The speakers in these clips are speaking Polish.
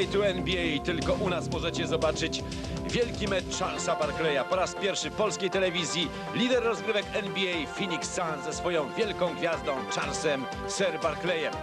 hitu NBA tylko u nas możecie zobaczyć wielki mecz Charlesa Barkleya. Po raz pierwszy w polskiej telewizji lider rozgrywek NBA Phoenix Suns ze swoją wielką gwiazdą Charlesem Sir Barkleyem.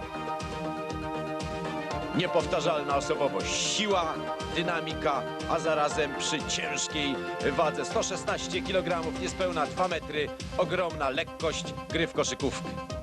Niepowtarzalna osobowość, siła, dynamika, a zarazem przy ciężkiej wadze 116 kg, niespełna 2 metry, ogromna lekkość gry w koszykówkę.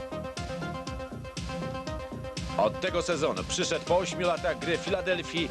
Od tego sezonu przyszedł po 8 latach gry w Filadelfii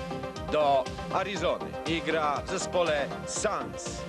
do Arizony i gra w zespole Suns.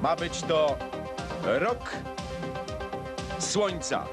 Ma być to rok słońca.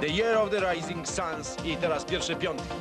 The Year of the Rising Suns i teraz pierwsze piątki.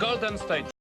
Golden State